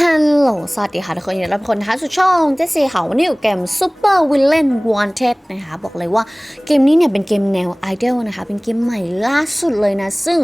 ฮัลโหล สวัสดีค่ะทุกคนยินดีต้อนรับทุกคนนะคะสู่ช่องเจสซี่ค่ะวันนี้อยู่เกม Super Villain Wanted นะคะ บอกเลยว่าเกมนี้เนี่ยเป็นเกมแนวไอดอลนะคะ เป็นเกมใหม่ล่าสุดเลยนะ ซึ่ง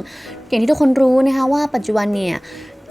อย่างที่ทุกคนรู้นะคะว่าปัจจุบันเนี่ย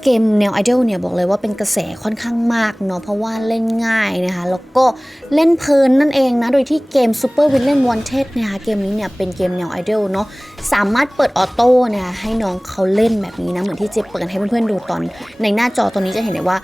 เกมแนวไอดอลเนี่ยบอกเลยว่าเป็นกระแสค่อนข้างมากเนาะเพราะว่าเล่นง่ายนะคะแล้วก็เล่นเพลินนั่นเองนะโดยที่เกม Super Villain Wanted นะคะเกมนี้เนี่ยเป็นเกมแนวไอดอลเนาะสามารถเปิดออโต้นะคะให้น้องเขาเล่นแบบนี้นะเหมือนที่เจเปิดให้เพื่อนๆดูตอน ในหน้าจอตอนนี้จะเห็นได้ว่า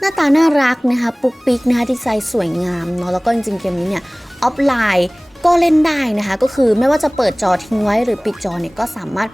หน้าตาน่ารักนะคะปุ๊กปิ๊กนะคะดีไซน์สวยงามเนาะแล้วก็จริงๆเกมนี้เนี่ยออฟไลน์ก็เล่นได้นะคะก็คือไม่ว่าจะเปิดจอทิ้งไว้หรือปิดจอเนี่ยก็สามารถ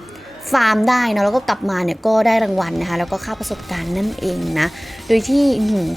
ฟาร์มได้นะแล้วก็กลับมาเนี่ยก็ได้รางวัลนะคะแล้วก็ค่าประสบการณ์นั่นเองนะโดยที่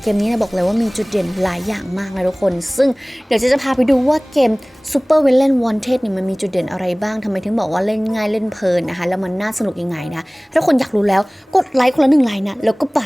เกมนี้เนี่ยบอกเลยว่ามีจุดเด่นหลายอย่างมากนะทุกคน ซึ่งเดี๋ยวจะจะพาไปดูว่าเกม Super Villain Wanted เนี่ยมันมีจุดเด่นอะไรบ้างทำไมถึงบอกว่าเล่นง่ายเล่นเพลินนะคะแล้วมันน่าสนุกยังไงนะถ้าคนอยากรู้แล้วกดไลค์คนละหนึ่งไลค์นะแล้วก็ไป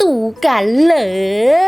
ตู่กันเลย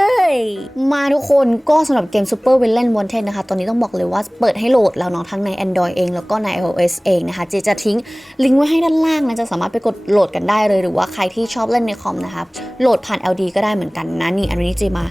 มาทุกคนก็สำหรับเกม Super Villain Wanted นะคะ ตอนนี้ต้องบอกเลยว่าเปิดให้โหลดแล้วเนาะทั้งใน Android เองแล้วก็ใน iOS เองนะคะเจจะทิ้งลิงก์ไว้ให้ด้านล่างนะจะสามารถไปกดโหลดกันได้เลยหรือว่าใครที่ชอบเล่นในคอมนะคะโหลดผ่าน LD ก็ได้เหมือนกันนะนี่อันนี้เจมา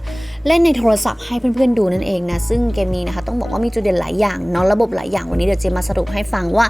เล่นในโทรศัพท์ให้เพื่อนๆดูนั่นเองนะซึ่งเกมนี้นะคะต้องบอกว่ามีจุดเด่นหลายอย่างเนาะระบบหลายอย่างวันนี้เดี๋ยวเจมาสรุปให้ฟังว่า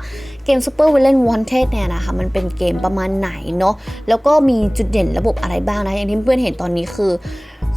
เกม Super Villain Wanted เนี่ยนะคะมันเป็นเกมประมาณไหนเนาะแล้วก็มีจุดเด่นระบบอะไรบ้างนะอย่างที่เพื่อนเห็นตอนนี้คือ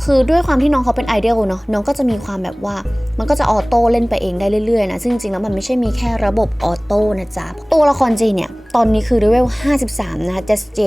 คือด้วยความที่น้องเขาเป็นไอเดอลเนาะน้องก็จะมีความแบบว่ามันก็จะออโต้เล่นไปเองได้เรื่อยๆนะซึ่งจริงๆแล้วมันไม่ใช่มีแค่ระบบออโต้นะจ๊ะตัวละครจีเนี่ยตอนนี้คือเลเวล 53 นะคะเจสเจ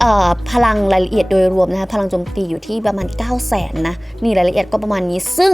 เอ่อพลังรายละเอียดโดยรวมนะคะพลังโจมตีอยู่ที่ประมาณ 9 0 0 0 0นนะนี่รายละเอียดก็ประมาณนี้ซึ่ง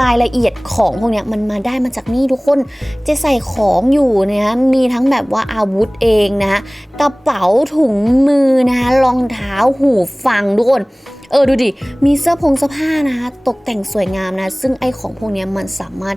รายละเอียดของพวกเนี้ยมันมาได้มาจากนี่ทุกคนจะใส่ของอยู่นะมีทั้งแบบว่าอาวุธเองนะกระเป๋าถุงมือนะรองเท้าหูฟังทุกคนเออดูดิ มีเสื้อผงเสื้อผ้านะคะตกแต่งสวยงามนะ ซึ่งไอของพวกนี้มันสามารถ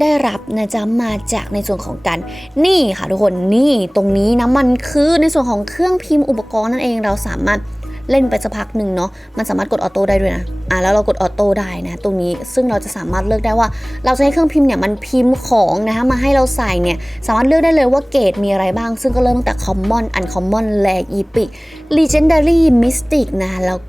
ได้รับนะจ๊ะมาจากในส่วนของการนี่ค่ะทุกคนนี่ตรงนี้นะมันคือในส่วนของเครื่องพิมพ์อุปกรณ์นั่นเองเราสามารถ เล่นไปสักพักหนึ่งเนาะมันสามารถกดออโต้ได้ด้วยนะอะแล้วเรากดออโต้ได้นะตรงนี้ซึ่งเราจะสามารถเลือกได้ว่า เราจะให้เครื่องพิมพ์เนี่ยมันพิมพ์ของนะคะมาให้เราใส่เนี่ยสามารถเลือกได้เลยว่าเกรดมีอะไรบ้าง ซึ่งก็เริ่มตั้งแต่ common uncommon rare epic legendary mystic นะแล้ว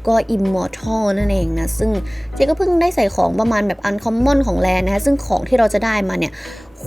ก็ immortal นั่นเองนะซึ่งเจ๊ก็เพิ่งได้ใส่ของประมาณแบบ uncommon ของแรนะะซึ่งของที่เราจะได้มาเนี่ย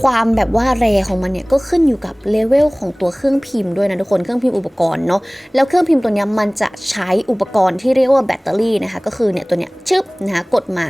ความแบบว่าแรของมันเนี่ยก็ขึ้นอยู่กับเลเวลของตัวเครื่องพิมพ์ด้วยนะทุกคนเครื่องพิมพ์อุปกรณ์เนาะแล้วเครื่องพิมพ์ตัวนี้มันจะใช้อุปกรณ์ที่เรียกว่าแบตเตอรี่นะคะ ก็คือเนี่ยตัวเนี้ยชึบนะคะกดมา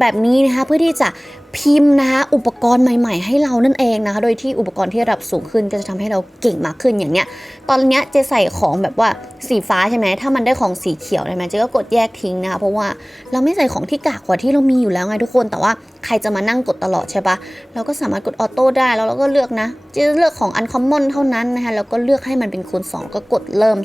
แบบนี้นะคะเพื่อที่จะพิมพ์นะคะอุปกรณ์ใหม่ ๆ ให้เรานั่นเองนะคะ โดยที่อุปกรณ์ที่ระดับสูงขึ้นก็จะทำให้เราเก่งมากขึ้นอย่างเนี้ย ตอนเนี้ยเจใส่ของแบบว่าสีฟ้าใช่ไหมถ้ามันได้ของสีเขียวได้ไหมเจก็กดแยกทิ้งนะคะเพราะว่าเราไม่ใส่ของที่กากกว่าที่เรามีอยู่แล้วไงทุกคนแต่ว่าใครจะมานั่งกดตลอดใช่ปะเราก็สามารถกดออโต้ได้แล้วเราก็เลือกนะจะเลือกของ uncommon เท่านั้นนะคะแล้วก็เลือกให้มันเป็นคูณ2 ก็กดเริ่ม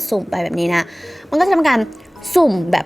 สุ่มไปแบบนี้นะมันก็จะทำการสุ่มแบบ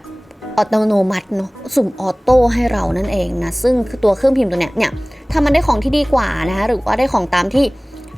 อัตโนมัติเนาะสุ่มออโต้ให้เรานั่นเองนะ ซึ่งคือตัวเครื่องพิมพ์ตัวเนี้ยเนี่ยถ้ามันได้ของที่ดีกว่านะคะหรือว่าได้ของตามที่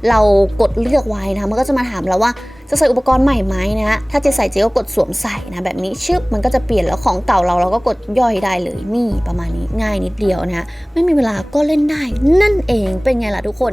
เรากดเลือกไว้นะมันก็จะมาถามเราว่าจะใส่อุปกรณ์ใหม่ไหมนะฮะถ้าจะใส่เจก็กดสวมใส่นะแบบนี้ชึบมันก็จะเปลี่ยนแล้วของเก่าเราเราก็กดย่อยได้เลยนี่ประมาณนี้ง่ายนิดเดียวนะฮะไม่มีเวลาก็เล่นได้นั่นเองเป็นไงล่ะทุกคน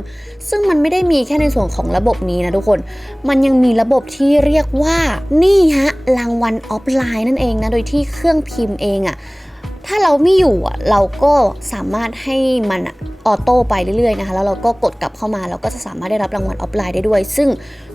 ซึ่งมันไม่ได้มีแค่ในส่วนของระบบนี้นะทุกคน มันยังมีระบบที่เรียกว่านี่ฮะรางวัลออฟไลน์นั่นเองนะโดยที่เครื่องพิมพ์เองอะถ้าเราไม่อยู่อะเราก็สามารถให้มันอะออโต้ไปเรื่อยๆนะคะแล้วเราก็กดกลับเข้ามาเราก็จะสามารถได้รับรางวัลออฟไลน์ได้ด้วย ซึ่ง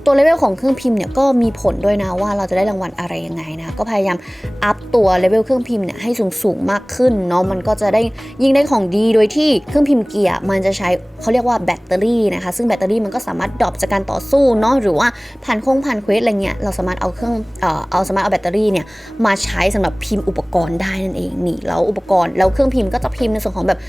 ตัวเลเวลของเครื่องพิมพ์เนี่ยก็มีผลด้วยนะว่าเราจะได้รางวัลอะไรยังไงนะก็พยายามอัพตัวเลเวลเครื่องพิมพ์เนี่ยให้สูงๆมากขึ้นเนาะมันก็จะได้ยิ่งได้ของดีโดยที่เครื่องพิมพ์เกียร์มันจะใช้เขาเรียกว่าแบตเตอรี่นะคะซึ่งแบตเตอรี่มันก็สามารถดรอปจากการต่อสู้เนาะหรือว่าผ่านโค้งผ่านเควสอะไรเงี้ยเราสามารถเอาเครื่องเอ่อเอาสามารถเอาแบตเตอรี่เนี่ยมาใช้สำหรับพิมพ์อุปกรณ์ได้นั่นเองนี่แล้วอุปกรณ์แล้วเครื่องพิมพ์ก็จะพิมพ์ในส่วนของแบบ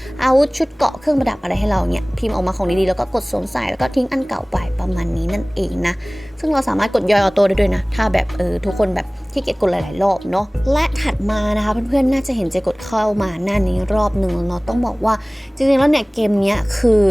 อาวุธชุดเกาะเครื่องประดับอะไรให้เราเนี่ยพิมพ์ออกมาของดีๆแล้วก็กดสวมใส่แล้วก็ทิ้งอันเก่าไปประมาณนี้นั่นเองนะ ซึ่งเราสามารถกดย่อยออโต้ได้ด้วยนะ ถ้าแบบเออทุกคนแบบที่เกียจกดหลายๆรอบเนาะและถัดมานะคะเพื่อนๆน่าจะเห็นเจกดเข้ามาหน้านี้รอบหนึ่งแล้วเนาะต้องบอกว่าจริงๆแล้วเนี่ยเกมนี้คือ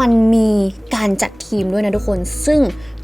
มันมีการจัดทีมด้วยนะทุกคน ซึ่ง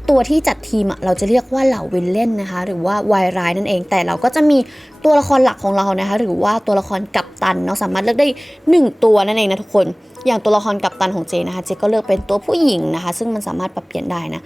ตัวที่จัดทีมอะเราจะเรียกว่าเหล่าวินเล่นนะคะ หรือว่าวายร้ายนั่นเอง แต่เราก็จะมีตัวละครหลักของเรานะคะ หรือว่าตัวละครกัปตันเนาะสามารถเลือกได้หนึ่งตัวนั่นเองนะทุกคน อย่างตัวละครกัปตันของเจนะคะเจก็เลือกเป็นตัวผู้หญิงนะคะ ซึ่งมันสามารถปรับเปลี่ยนได้นะ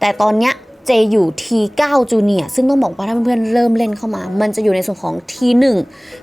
แต่ตอนเนี้ยเจอยู่ T9 Junior ซึ่งต้องบอกว่าถ้าเพื่อนๆเริ่มเล่นเข้ามา มันจะอยู่ในส่วนของ T1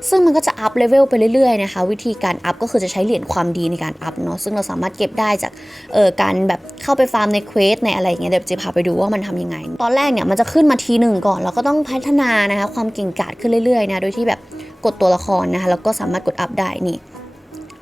ซึ่งมันก็จะอัพเลเวลไปเรื่อยๆนะคะ วิธีการอัพก็คือจะใช้เหรียญความดีในการอัพเนาะซึ่งเราสามารถเก็บได้จากเอ่อการแบบเข้าไปฟาร์มในเควสในอะไรอย่างเงี้ยเดี๋ยวเจพาไปดูว่ามันทำยังไง ตอนแรกเนี่ยมันจะขึ้นมาทีหนึ่งก่อนเราก็ต้องพัฒนานะคะความเก่งกาจขึ้นเรื่อยๆนะโดยที่แบบกดตัวละครนะคะแล้วก็สามารถกดอัพได้นี่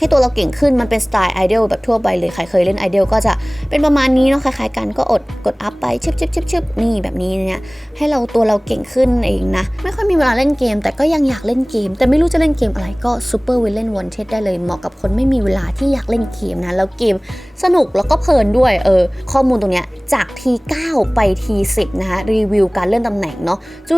ให้ตัวเราเก่งขึ้นมันเป็นสไตล์ไอเดอลแบบทั่วไปเลยใครเคยเล่นไอเดอลก็จะ เป็นประมาณนี้เนาะคล้ายๆกันก็อดกดอัพไปชึบชึบชึบชึบนี่แบบนี้เนี่ยให้เราตัวเราเก่งขึ้นเองนะ ไม่ค่อยมีเวลาเล่นเกม แต่ก็ยังอยากเล่นเกม แต่ไม่รู้จะเล่นเกมอะไรก็ Super Villain Wanted ได้เลยเหมาะกับคนไม่มีเวลาที่อยากเล่นเกมนะแล้วเกมสนุกแล้วก็เพลินด้วยเออข้อมูลตรงเนี้ยจาก T9 ไป T10 นะคะรีวิวการเลื่อนตำแหน่งเนาะจู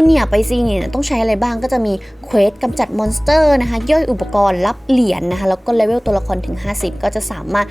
เนียไปซีเนี่ยต้องใช้อะไรบ้างก็จะมีเควสกำจัดมอนสเตอร์นะคะย่อยอุปกรณ์รับเหรียญนะคะแล้วก็เลเวลตัวละครถึง 50 ก็จะสามารถ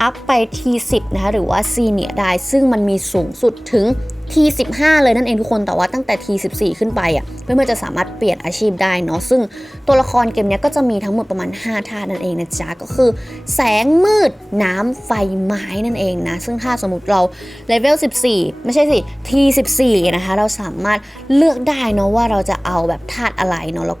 อัพไป T10 นะคะหรือว่าซีเนียได้ ซึ่งมันมีสูงสุดถึง T15 เลยนั่นเองทุกคนแต่ว่าตั้งแต่ T14 ขึ้นไปอะเพื่อนๆจะสามารถเปลี่ยนอาชีพได้เนาะซึ่งตัวละครเกมเนี้ยก็จะมีทั้งหมดประมาณ5ท่านั่นเองนะจ๊ะก็คือ แสงมืดน้ำไฟไม้นั่นเองนะ ซึ่งถ้าสมมติเราเลเวล14 ไม่ใช่สิ T14 นะคะเราสามารถเลือกได้เนาะว่าเราจะเอาแบบธาตุอะไรเนาะแล้ว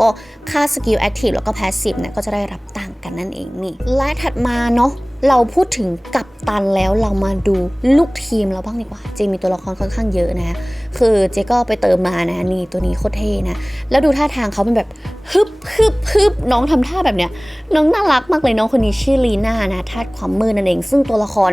ก็ค่าสกิลแอคทีฟแล้วก็แพสซีฟเนี่ยก็จะได้รับต่างกันนั่นเองนี่และถัดมาเนาะ เราพูดถึงกัปตันแล้วเรามาดูลูกทีมเราบ้างดีกว่าเจมีตัวละครค่อนข้างเยอะนะ คือเจก็ไปเติมมานะนี่ตัวนี้โคตรเท่นะ แล้วดูท่าทางเขาเป็นแบบฮึบฮึบฮึบน้องทำท่าแบบเนี้ย น้องน่ารักมากเลยน้องคนนี้ชื่อลีน่านะธาตุความมืดนั่นเอง ซึ่งตัวละคร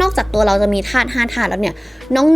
นอกจากตัวเราจะมีธาตุห้าธาตุแล้วเนี่ย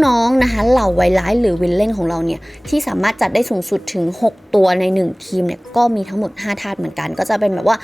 น้องๆนะคะเหล่าไวร้ายหรือวิลเล่นของเราเนี่ยที่สามารถจัดได้สูงสุดถึง 6 ตัวใน 1 ทีมเนี่ยก็มีทั้งหมด5ธาตุเหมือนกัน ก็จะเป็นแบบว่า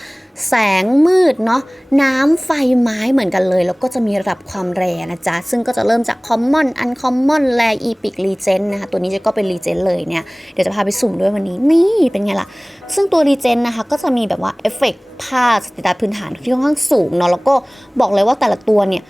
แสงมืดเนาะน้ำไฟไม้เหมือนกันเลย แล้วก็จะมีระดับความแรงนะจ๊ะซึ่งก็จะเริ่มจาก common uncommon rare epic legend นะคะตัวนี้จะก็เป็น legend เลยเนี่ยเดี๋ยวจะพาไปสุ่มด้วยวันนี้นี่เป็นไงล่ะ ซึ่งตัว legend นะคะก็จะมีแบบว่าเอฟเฟกต์ท่าสติตาพื้นฐานที่ค่อนข้างสูงเนาะแล้วก็บอกเลยว่าแต่ละตัวเนี่ย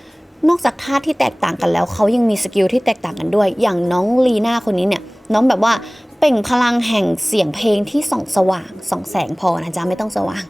นอกจากท่าที่แตกต่างกันแล้วเขายังมีสกิลที่แตกต่างกันด้วย อย่างน้องลีน่าคนนี้เนี่ยน้องแบบว่าเป่งพลังแห่งเสียงเพลงที่ส่องสว่างส่องแสงพอนะจ๊ะไม่ต้องสว่าง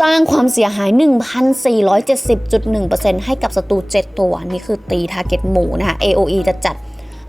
สร้างความเสียหาย 1,470.1%ให้กับศัตรู7ตัว นี่คือตีทาร์เก็ตหมูนะคะ AOE จะจัด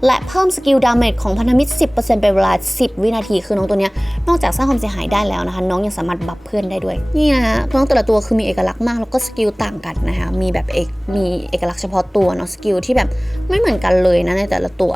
และเพิ่มสกิลดาเมจของพันธมิตร 10%เป็นเวลา 10 วินาที คือน้องตัวนี้นอกจากสร้างความเสียหายได้แล้วนะคะ น้องยังสามารถบัฟเพื่อนได้ด้วย นี่นะฮะน้องแต่ละตัวคือมีเอกลักษณ์มาก แล้วก็สกิลต่างกันนะคะ มีแบบเอก มีเอกลักษณ์เฉพาะตัวเนาะ สกิลที่แบบไม่เหมือนกันเลยนะในแต่ละตัว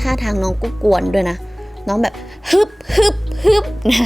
ท่าทางน้องก็กวนด้วยนะ น้องแบบฮึบฮึบฮึบนะ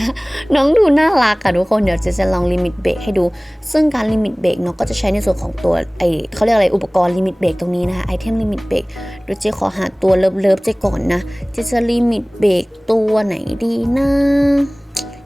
น้องดูน่ารักค่ะทุกคนเดี๋ยวเจะจะลองลิมิตเบรกให้ดู ซึ่งการลิมิตเบรกเนาะก็จะใช้ในส่วนของตัวไอเขาเรียกอะไรอุปกรณ์ลิมิตเบรกตรงนี้นะคะไอเทมลิมิตเบรกเดี๋ยวเจ๊ขอหาตัวเลิฟเลิฟเจ๊ก่อนนะเจ๊จะลิมิตเบรกตัวไหนดีนะ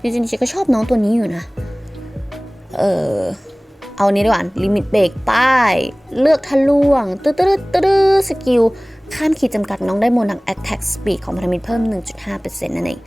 จริงๆเจ๊ก็ชอบน้องตัวนี้อยู่นะ เออเอานี้ดีกว่าลิมิตเบรกป้าย เลือกทะลวง ตื้อตื้อตื้อสกิล ข้ามขีดจำกัดน้องได้โมนัง attack speed ของพันธมิตรเพิ่ม 1.5%นั่นเอง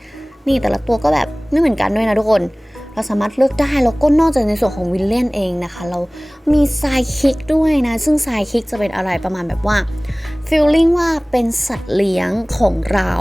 นี่แต่ละตัวก็แบบไม่เหมือนกันด้วยนะทุกคน เราสามารถเลือกได้ แล้วก็นอกจากในส่วนของวิลเลียนเองนะคะ เรามีไซคิกด้วยนะ ซึ่งไซคิกจะเป็นอะไรประมาณแบบว่าฟีลลิ่งว่าเป็นสัตว์เลี้ยงของเรา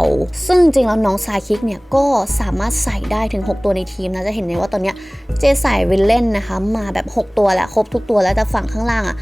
ซึ่งจริงแล้วน้องไซคิกเนี่ยก็สามารถใส่ได้ถึง 6 ตัวในทีมนะ จะเห็นเลยว่าตอนเนี้ยเจใส่วิลเล่นนะคะ มาแบบ 6 ตัวแล้ว ครบทุกตัวแล้วแต่ฝั่งข้างล่างอะ่ะ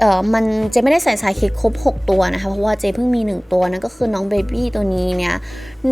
เออมันเจไม่ได้ใส่สายเคิกครบ 6 ตัวนะคะ เพราะว่าเจเพิ่งมี 1 ตัวนั่นก็คือน้องเบบี้ตัวนี้เนี่ย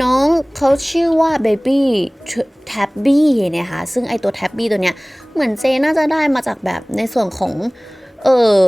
น้องเขาชื่อว่าเบบี้แท็บบี้เนี่ยค่ะซึ่งไอตัวแท็บบี้ตัวเนี้ยเหมือนเจน่าจะได้มาจากแบบในส่วนของเออ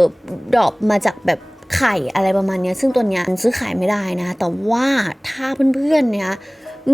ดรอปมาจากแบบไข่อะไรประมาณเนี้ยซึ่งตัวเนี้ยมันซื้อขายไม่ได้นะ แต่ว่าถ้าเพื่อนๆเนี่ย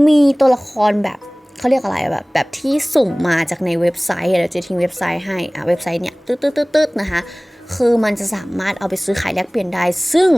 มีตัวละครแบบเขาเรียกอะไรแบบแบบที่สุ่มมาจากในเว็บไซต์เดี๋ยวเจะทิ้งเว็บไซต์ให้อะเว็บไซต์เนี่ยตึ๊ดตึ๊ดตึ๊ดตึ๊ดนะคะ คือมันจะสามารถเอาไปซื้อขายแลกเปลี่ยนได้ ซึ่ง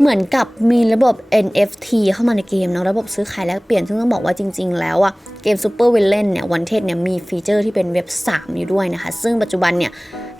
เหมือนกับมีระบบ NFT เข้ามาในเกมเนาะระบบซื้อขายแลกเปลี่ยน ซึ่งต้องบอกว่าจริง ๆ แล้วอะเกม Super Villain เนี่ยวันเทศเนี่ยมีฟีเจอร์ที่เป็นเว็บ 3 อยู่ด้วยนะคะ ซึ่งปัจจุบันเนี่ย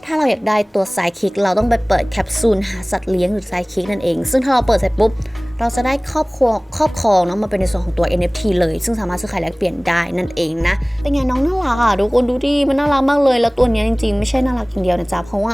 ถ้าเราอยากได้ตัวไซคิก เราต้องไปเปิดแคปซูลหาสัตว์เลี้ยงหรือไซคิกนั่นเอง ซึ่งถ้าเราเปิดเสร็จปุ๊บ เราจะได้ครอบครองครอบครองเนาะมาเป็นในส่วนของตัว NFT เลย ซึ่งสามารถซื้อขายแลกเปลี่ยนได้นั่นเองนะเป็นไงน้องน่ารักอะทุกคนดูดิมันน่ารักมากเลยแล้วตัวนี้จริงๆไม่ใช่น่ารักอย่างเดียวนะจ๊ะเพราะว่า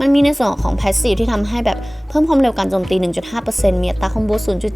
มันมีในส่วนของแพสซีฟที่ทำให้แบบเพิ่มความเร็วการโจมตี 1.5%มีอัตราคอมโบ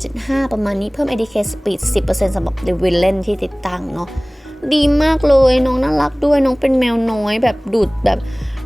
0.75 ประมาณนี้เพิ่ม ADK Speed 10%สำหรับเดวิลเลนที่ติดตั้งเนาะดีมากเลยน้องน่ารักด้วยน้องเป็นแมวน้อยแบบดูดแบบ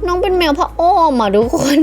น้องเป็นแมวพระอ้อมอะทุกคน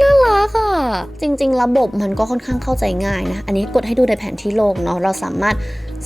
น่ารักอะ จริง ๆ ระบบมันก็ค่อนข้างเข้าใจง่ายนะ อันนี้กดให้ดูในแผนที่โลกเนาะเราสามารถ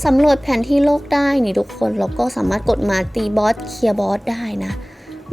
สำรวจแผนที่โลกได้นี่ทุกคนแล้วก็สามารถกดมาตีบอสเคลียร์บอสได้นะ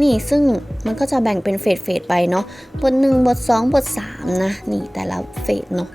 นี่ซึ่งมันก็จะแบ่งเป็นเฟสเฟสไปเนาะบทหนึ่งบทสองบทสามนะ นี่แต่ละเฟสเนาะ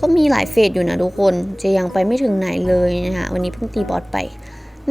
ก็มีหลายเฟสอยู่นะทุกคนจะยังไปไม่ถึงไหนเลยนะคะวันนี้เพิ่งตีบอสไป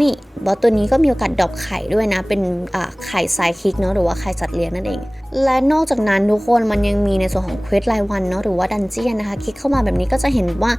นี่บอสตัวนี้ก็มีโอกาสดอปไข่ด้วยนะ เป็นไข่ไซคิกเนาะหรือว่าไข่สัตว์เลี้ยงนั่นเอง และนอกจากนั้นทุกคนมันยังมีในส่วนของเควสรายวันเนาะหรือว่าดันเจียนนะคะ คลิกเข้ามาแบบนี้ก็จะเห็นว่า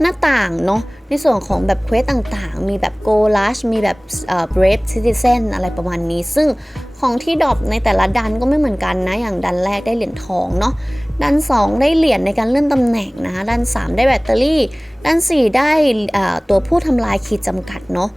หน้าต่างเนาะในส่วนของแบบเควสต่างๆ มีแบบโกลัชมีแบบเอ่อ brave citizen อะไรประมาณนี้ ซึ่ง ของที่ดรอปในแต่ละดันก็ไม่เหมือนกันนะ อย่างดันแรกได้เหรียญทองเนาะ ดัน 2 ได้เหรียญในการเลื่อนตำแหน่งนะคะ ดัน 3 ได้แบตเตอรี่ ดัน 4 ได้ตัวผู้ทำลายขีดจำกัดเนาะ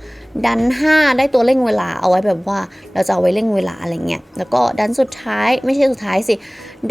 ดัน 5 ได้ตัวเร่งเวลาเอาไว้แบบว่าเราจะเอาไว้เร่งเวลาอะไรเงี้ย แล้วก็ดันสุดท้ายไม่ใช่สุดท้ายสิ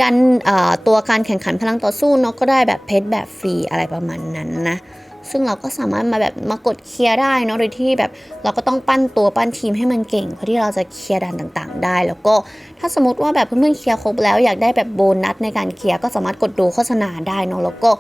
ดันตัวการแข่งขันพลังต่อสู้เนาะก็ได้แบบเพชรแบบฟรีอะไรประมาณนั้นนะ ซึ่งเราก็สามารถมาแบบมากดเคลียร์ได้เนาะโดยที่แบบเราก็ต้องปั้นตัวปั้นทีมให้มันเก่งเพื่อที่เราจะเคลียร์ดันต่างๆ ได้ แล้วก็ถ้าสมมติว่าแบบเพื่อนๆเคลียร์ครบแล้วอยากได้แบบโบนัสในการเคลียร์ก็สามารถกดดูโฆษณาได้เนาะแล้วก็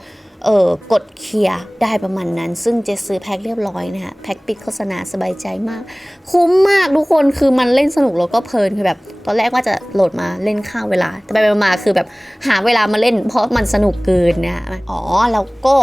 เออกดเคลียร์ได้ประมาณนั้น ซึ่งเจซื้อแพ็คเรียบร้อยนะฮะแพ็คปิดโฆษณาสบายใจมาก คุ้มมากทุกคนคือมันเล่นสนุกแล้วก็เพลินคือแบบตอนแรกว่าจะโหลดมาเล่นข้าวเวลา แต่ไปมาคือแบบหาเวลามาเล่น เพราะมันสนุกเกินนะอ๋อแล้วก็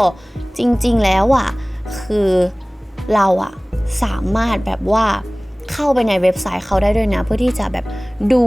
จริง ๆ แล้วอะคือเราอะสามารถแบบว่า เข้าไปในเว็บไซต์เขาได้ด้วยนะ เพื่อที่จะแบบดู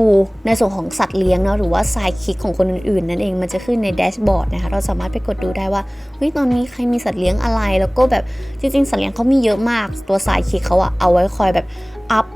ในส่วนของสัตว์เลี้ยงเนาะหรือว่าไซคิกของคนอื่นๆนั่นเองมันจะขึ้นในแดชบอร์ดนะคะเราสามารถไปกดดูได้ว่าเฮ้ยตอนนี้ใครมีสัตว์เลี้ยงอะไร แล้วก็แบบจริงๆ สัตว์เลี้ยงเขามีเยอะมาก ตัวไซคิกเขาอะเอาไว้คอยแบบอัพ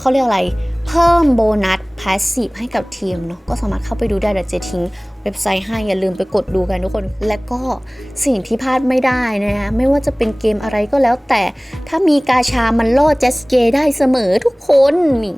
เขาเรียกอะไร พิ่มโบนัสพาสซีฟให้กับทีมเนาะก็สามารถเข้าไปดูได้เดี๋ยวเจทิ้งเว็บไซต์ให้อย่าลืมไปกดดูกันทุกคน และก็สิ่งที่พลาดไม่ได้นะฮะไม่ว่าจะเป็นเกมอะไรก็แล้วแต่ ถ้ามีกาชามันล่อเจสเกได้เสมอทุกคนนี่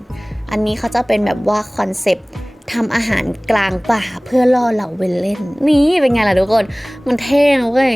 อันนี้เขาจะเป็นแบบว่าคอนเซปต์ทำอาหารกลางป่าเพื่อล่อเหล่าเวนเล่น นี่เป็นไงล่ะทุกคน มันเท่นะเว้ย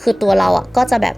คือตัวเราอะก็จะแบบ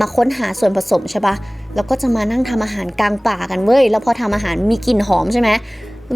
มาค้นหาส่วนผสมใช่ปะ แล้วก็จะมานั่งทำอาหารกลางป่ากันเว้ย แล้วพอทำอาหารมีกลิ่นหอมใช่ไหม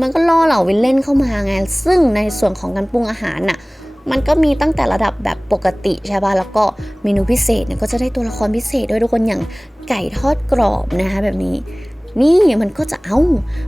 มันก็ล่อเหล่าเวนเล่นเข้ามาไง ซึ่งในส่วนของการปรุงอาหารน่ะ มันก็มีตั้งแต่ระดับแบบปกติใช่ป่ะ แล้วก็เมนูพิเศษเนี่ยก็จะได้ตัวละครพิเศษด้วยทุกคนอย่างไก่ทอดกรอบนะคะแบบนี้ นี่มันก็จะเอ้า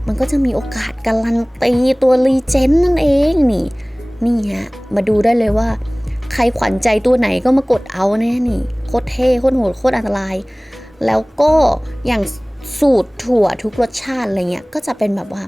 มันก็จะมีโอกาสการันตีตัวรีเจนนั่นเองนี่ นี่ฮะ มาดูได้เลยว่า ใครขวัญใจตัวไหนก็มากดเอาแน่นี่ โคตรเท่โคตรโหดโคตรอันตราย แล้วก็อย่างสูตรถั่วทุกรสชาติอะไรเงี้ยก็จะเป็นแบบว่า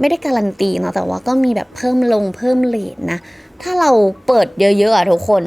ไม่ได้การันตีเนาะแต่ว่าก็มีแบบเพิ่มลงเพิ่มเลทนะ ถ้าเราเปิดเยอะๆอะทุกคน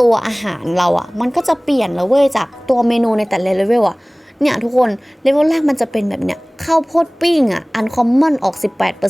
ตัวอาหารเราอะมันก็จะเปลี่ยนแล้วเว้ยจากตัวเมนูในแต่ละเลเวลอะเนี่ยทุกคนเลเวลแรกมันจะเป็นแบบเนี้ยข้าวโพดปิ้งอะอันคอมมอนออก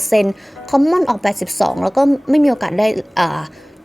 18%คอมมอนออก 82 แล้วก็ไม่มีโอกาสได้อ่า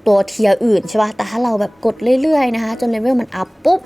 ตัวเทียอื่นใช่ป่ะแต่ถ้าเราแบบกดเรื่อยๆนะคะจนเลเวลมันอัพปุ๊บ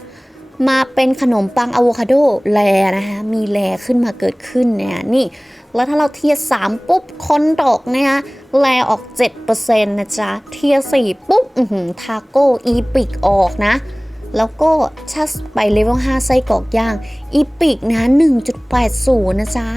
มาเป็นขนมปังอะโวคาโดแลนะคะมีแลขึ้นมาเกิดขึ้นเนี่ยนี่ แล้วถ้าเราเทียร์3ปุ๊บคอนดอกนะคะแลออก 7%นะจ๊ะ เทียร์4ปุ๊บอือหือทาโก้อีปิกออกนะ แล้วก็ถ้าไปเลเวล5ไส้กรอกย่าง อีปิกนะ 1.80 นะจ๊ะ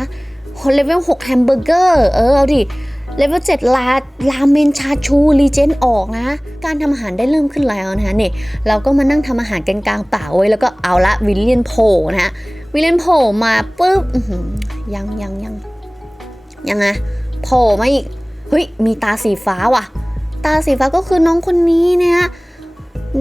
เลเวล6แฮมเบอร์เกอร์ เออ เอาดิ เลเวล7ลาลาเมนชาชูรีเจนออกนะ การทำอาหารได้เริ่มขึ้นแล้วนะคะเนี่ยเราก็มานั่งทำอาหารกันกลางป่าไว้แล้วก็เอาละวิลเลียนโผล่นะฮะวิลเลียนโผล่มาปุ๊บยังยังยังยังไงโผล่มาอีกเฮ้ยมีตาสีฟ้าว่ะ ตาสีฟ้าก็คือน้องคนนี้เนี่ย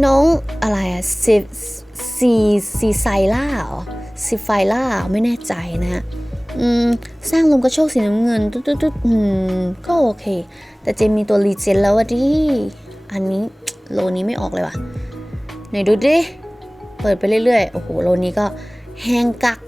น้องอะไรอะซีซีซีไซล่าหรอซีไฟล่าไม่แน่ใจนะฮะ สร้างลมกระโชกสีน้ำเงินตุ๊ดตุ๊ดตุ๊ดอืมก็โอเค แต่เจมีตัวรีเจนแล้วอะดิอันนี้โลนี้ไม่ออกเลยว่ะไหนดูดิ เปิดไปเรื่อยๆ โอ้โห โลนี้ก็แห้งกัก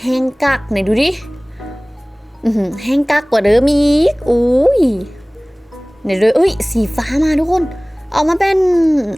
แห้งกักไหนดูดิอือหือแห้งกักกว่าเดิมอีกอุ้ยไหนดูเอ้ย สีฟ้ามาทุกคน ออกมาเป็น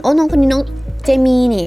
โอ้น้องคนนี้น้องเจมีนี่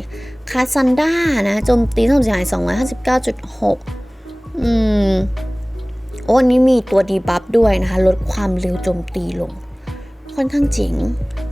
คาซันด้านะ โจมตีท่าไหร่สองร้อยห้าสิบเก้าจุดหก อืมโอ้อันนี้มีตัวดีบัฟด้วยนะคะ ลดความเร็วโจมตีลง ค่อนข้างเจ๋ง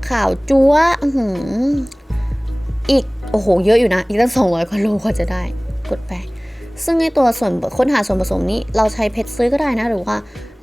ข่าวจัวอื้อหืออีก โอ้โห เยอะอยู่นะ อีกตั้งสองร้อยกว่าโลกว่าจะได้ กดไป ซึ่งในตัวส่วนค้นหาส่วนผสมนี้ เราใช้เพชรซื้อก็ได้นะ หรือว่า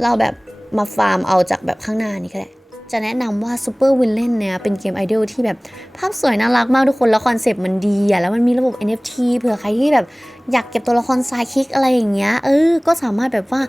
เราแบบมาฟาร์มเอาจากแบบข้างหน้านี่ก็ได้ จะแนะนำว่า Super Villain เนี่ยเป็นเกมไอดอลที่แบบภาพสวยน่ารักมากทุกคน แล้วคอนเซปต์มันดีอะแล้วมันมีระบบ NFT เผื่อใครที่แบบอยากเก็บตัวละครไซคิกอะไรอย่างเงี้ยเออ ก็สามารถแบบว่า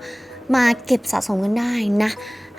มาเก็บสะสมกันได้นะ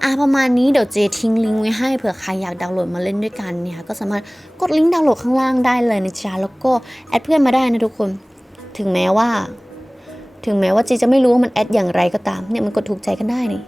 อะประมาณนี้เดี๋ยวเจทิ้งลิงก์ไว้ให้เผื่อใครอยากดาวน์โหลดมาเล่นด้วยกันเนี่ยก็สามารถกดลิงก์ดาวน์โหลดข้างล่างได้เลยนะจ๊ะแล้วก็แอดเพื่อนมาได้นะทุกคน ถึงแม้ว่า ถึงแม้ว่าเจจะไม่รู้ว่ามันแอดอย่างไรก็ตามเนี่ยมันกดถูกใจกันได้นี่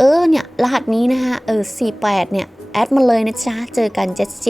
เออเนี่ยรหัสนี้นะคะเออ48 เนี่ยแอดมาเลยนะจ๊ะ เจอกันเจสเจ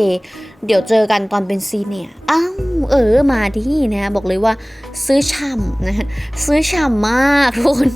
เดี๋ยวเจอกันตอนเป็นซีเนี่ย อ้าวเออมาที่นะบอกเลยว่าซื้อฉ่ำนะซื้อฉ่ำมากทุกคน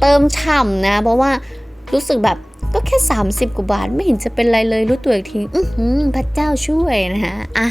เติมฉ่ำนะ เพราะว่ารู้สึกแบบก็แค่ 30 กว่าบาทไม่เห็นจะเป็นไรเลยรู้ตัวอีกที อื้อพระเจ้าช่วยนะคะอะ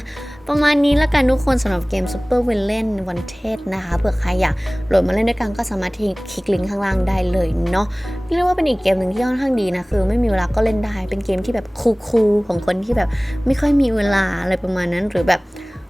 ประมาณนี้แล้วกันทุกคนสำหรับเกม Super Villain วันเทศนะคะ เผื่อใครอยากโหลดมาเล่นด้วยกันก็สามารถที่คลิกลิงก์ข้างล่างได้เลยเนาะเรียกว่าเป็นอีกเกมหนึ่งที่ค่อนข้างดีนะคือ ไม่มีเวลาก็เล่นได้เป็นเกมที่แบบคูลๆของคนที่แบบไม่ค่อยมีเวลาอะไรประมาณนั้นหรือแบบ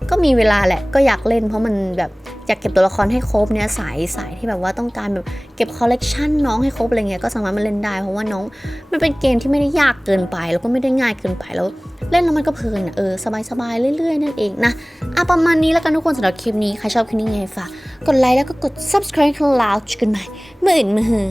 ก็มีเวลาแหละก็อยากเล่นเพราะมันแบบอยากเก็บตัวละครให้ครบเนี่ยสายสายที่แบบว่าต้องการแบบเก็บคอลเลกชันน้องให้ครบอะไรเงี้ยก็สามารถมาเล่นได้เพราะว่าน้องมันเป็นเกมที่ไม่ได้ยากเกินไป แล้วก็ไม่ได้ง่ายเกินไปแล้ว เล่นแล้วมันก็เพลินอะเออสบายๆเรื่อยๆนั่นเองนะอะประมาณนี้แล้วกันทุกคนสำหรับคลิปนี้ใครชอบคลิปนี้ไงฝากกดไลค์แล้วก็กด subscribe ข้างล่างกันใหม่เมื่ออื่นมือ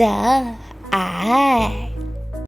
จ้าอ้าย